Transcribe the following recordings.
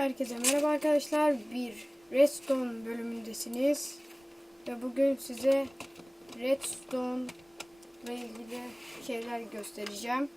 Herkese merhaba arkadaşlar. Bir Redstone bölümündesiniz. Ve bugün size Redstone ile ilgili şeyler göstereceğim.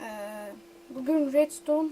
Ee, bugün Redstone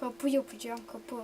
kapı yapacağım. Kapı.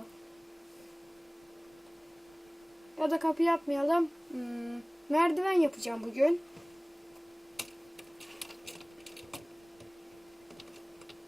Ya da kapı yapmayalım. Hmm, merdiven yapacağım bugün.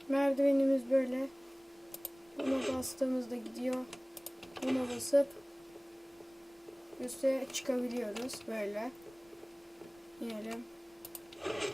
Merdivenimiz böyle. Buna bastığımızda gidiyor. Buna basıp üste çıkabiliyoruz böyle. İnelim.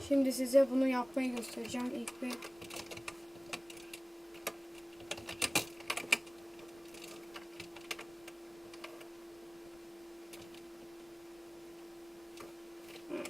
Şimdi size bunu yapmayı göstereceğim. İlk bir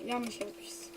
yanlış yapmışız.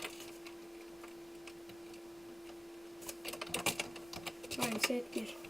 Aynı set bir.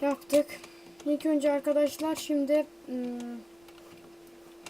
Yaptık. İlk önce arkadaşlar şimdi hmm,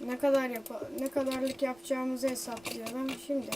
ne kadar yap ne kadarlık yapacağımızı hesaplayalım. Şimdi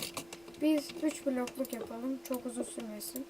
biz 3 blokluk yapalım. Çok uzun sürmesin.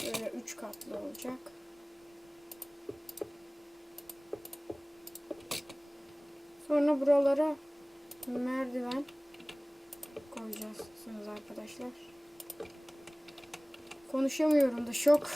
Şöyle 3 katlı olacak. Sonra buralara merdiven koyacaksınız arkadaşlar. Konuşamıyorum da şok.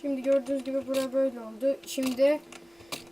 Şimdi gördüğünüz gibi bura böyle oldu. Şimdi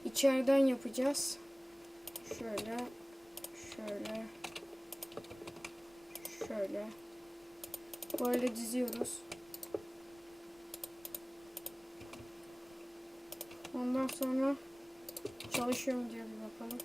içeriden yapacağız. Şöyle, şöyle, şöyle. Böyle diziyoruz. Ondan sonra çalışıyor mu diye bir bakalım.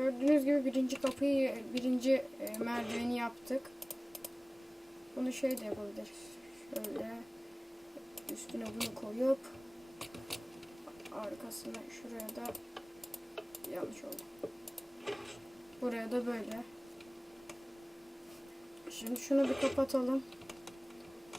Gördüğünüz gibi birinci kapıyı, birinci e, merdiveni yaptık. Bunu şey de yapabiliriz. Şöyle üstüne bunu koyup arkasına şuraya da yanlış oldu. Buraya da böyle. Şimdi şunu bir kapatalım.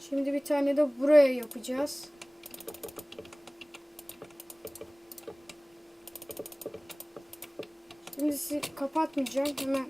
Şimdi bir tane de buraya yapacağız. Şimdi kapatmayacağım. Hemen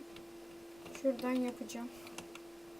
şuradan yapacağım.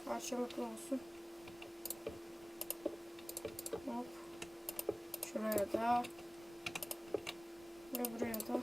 Karşılıklı olsun. Hop. Şuraya da. Ve buraya da.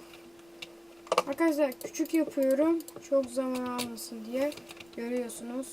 Arkadaşlar küçük yapıyorum. Çok zaman almasın diye. Görüyorsunuz.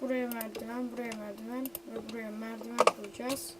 Buraya merdiven, buraya merdiven ve buraya merdiven koyacağız.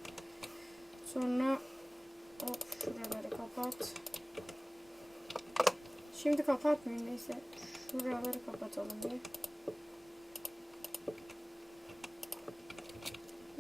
Sonra hop şuraları kapat. Şimdi kapatmayayım neyse. Şuraları kapatalım bir.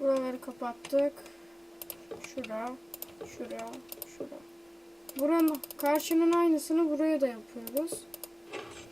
Buraları kapattık. Şura, şura, şura. Buranın karşının aynısını buraya da yapıyoruz.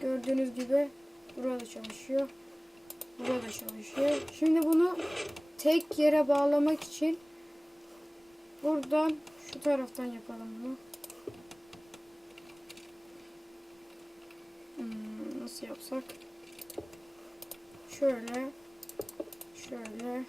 Gördüğünüz gibi burada çalışıyor. Burada çalışıyor. Şimdi bunu tek yere bağlamak için buradan şu taraftan yapalım bunu. Hmm, nasıl yapsak? Şöyle, şöyle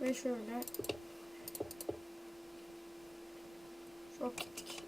ve şöyle. Çok gittik.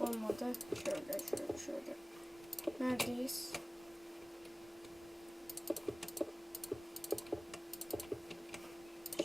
Olmadı. Şöyle, şöyle, şöyle. Neredeyiz?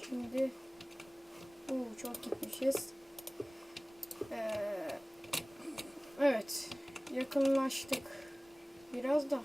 Şimdi Uu, çok gitmişiz. Ee, evet. Yakınlaştık. Biraz da.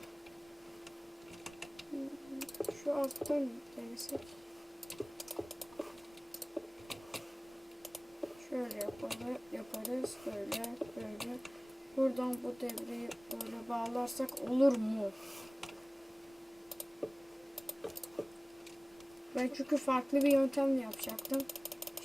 Şu alttan denesek. Şöyle yapalım, yaparız. Böyle, böyle. Buradan bu devreyi böyle bağlarsak olur mu? Ben çünkü farklı bir yöntemle yapacaktım.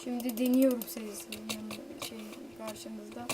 Şimdi deniyorum yanında, şey karşınızda.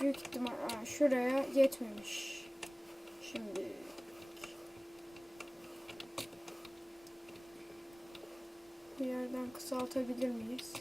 Büyük ihtimal aa, şuraya yetmemiş. Şimdi bir yerden kısaltabilir miyiz?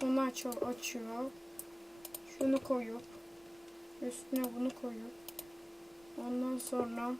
Bir açıyor. Şunu koyup üstüne bunu koyup ondan sonra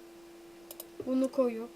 bunu koyup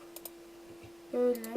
böyle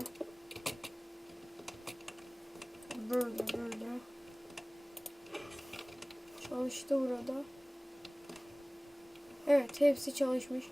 böyle böyle çalıştı burada. Evet hepsi çalışmış.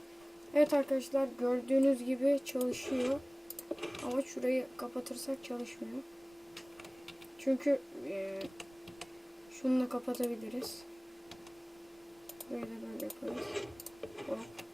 Evet arkadaşlar gördüğünüz gibi çalışıyor. Ama şurayı kapatırsak çalışmıyor. Çünkü eee şunu da kapatabiliriz. Böyle böyle yaparız. Hop.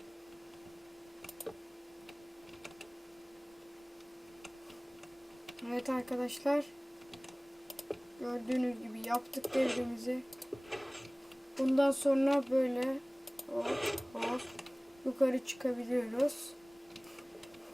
Evet arkadaşlar. Gördüğünüz gibi yaptık devrimizi. Bundan sonra böyle hop hop yukarı çıkabiliyoruz.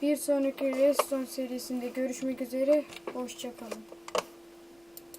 Bir sonraki Redstone serisinde görüşmek üzere. Hoşçakalın.